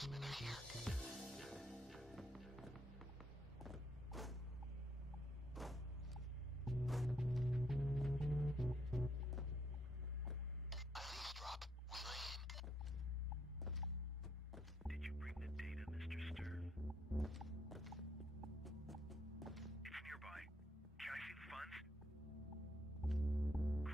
taxmen are here.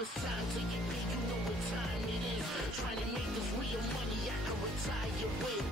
It's time to get big, you know what time it is. Trying to make this real money, I can retire with.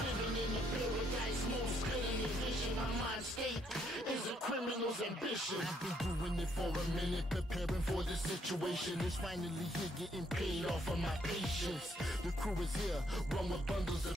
Living in the paradise, most good in vision. My mind state is a criminal's ambition. I've been doing it for a minute, preparing for the situation. It's finally here, getting paid off of my patience. The crew is here, run with bundles of